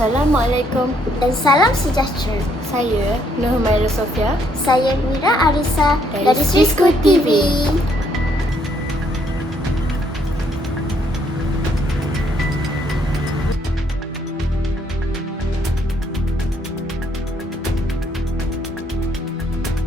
Assalamualaikum. dan salam sejahtera. Saya Nur Humaira Sofia. Saya Mira Arisa Dari dari School TV.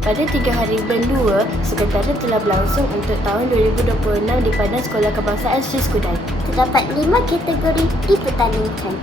Pada 3 hari bulan 2, Sekretariat telah berlangsung untuk tahun 2026 di Padan Sekolah Kebangsaan Sri Skudai. Terdapat lima kategori dipertandingkan.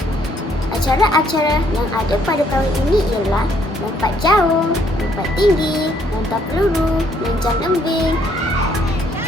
Acara-acara yang ada pada tahun ini ialah lompat jauh, lompat tinggi, lompat peluru, lenjang lembing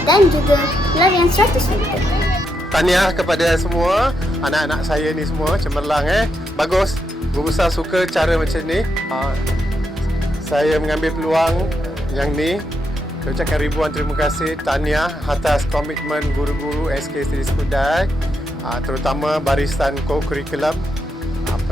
dan juga pelarian 100 meter. Tahniah kepada semua anak-anak saya ni semua cemerlang eh. Bagus. Guru besar suka cara macam ni. Ha, saya mengambil peluang yang ni. Saya ucapkan ribuan terima kasih tahniah atas komitmen guru-guru SK Seri Skudai ha, terutama barisan co-curriculum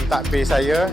pentadbir saya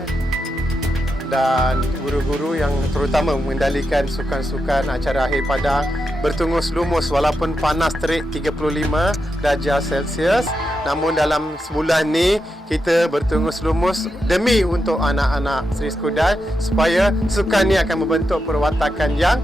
dan guru-guru yang terutama mengendalikan sukan-sukan acara akhir padang bertungus lumus walaupun panas terik 35 darjah Celsius namun dalam sebulan ni kita bertungus lumus demi untuk anak-anak Seri Skudai supaya sukan ni akan membentuk perwatakan yang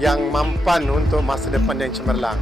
yang mampan untuk masa depan yang cemerlang.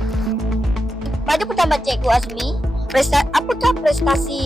Pada pertama Cikgu Azmi, apakah prestasi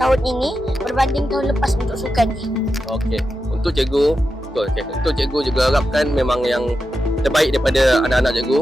tahun ini berbanding tahun lepas untuk sukan ni? Okey. Untuk cikgu, betul. Okay. Untuk cikgu juga harapkan memang yang terbaik daripada anak-anak cikgu.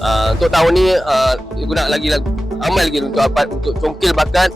Uh, untuk tahun ni uh, cikgu nak lagi amal lagi untuk dapat untuk congkil bakat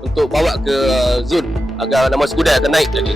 untuk bawa ke uh, zon agar nama sekudai akan naik lagi.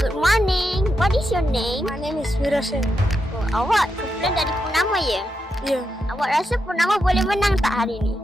Good morning. What is your name? My name is Wirasen. Oh, awak kumpulan dari Purnama ya? Ya, Awak rasa Purnama boleh menang tak hari ini?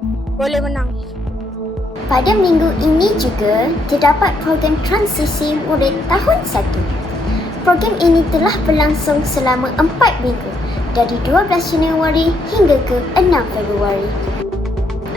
boleh menang. Pada minggu ini juga terdapat program transisi murid tahun 1. Program ini telah berlangsung selama 4 minggu dari 12 Januari hingga ke 6 Februari.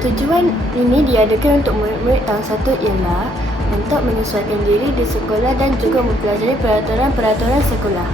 Tujuan ini diadakan untuk murid-murid tahun 1 ialah untuk menyesuaikan diri di sekolah dan juga mempelajari peraturan-peraturan sekolah.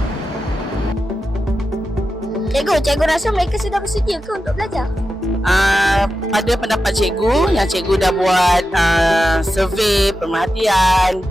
Cikgu, cikgu rasa mereka sudah bersedia ke untuk belajar? Uh, pada pendapat cikgu yang cikgu dah buat uh, survey pemerhatian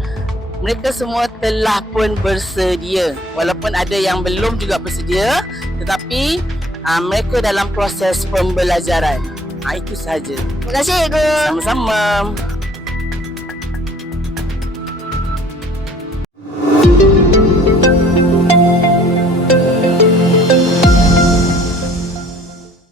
mereka semua telah pun bersedia. Walaupun ada yang belum juga bersedia tetapi uh, mereka dalam proses pembelajaran. Uh, itu sahaja. Terima kasih cikgu. sama-sama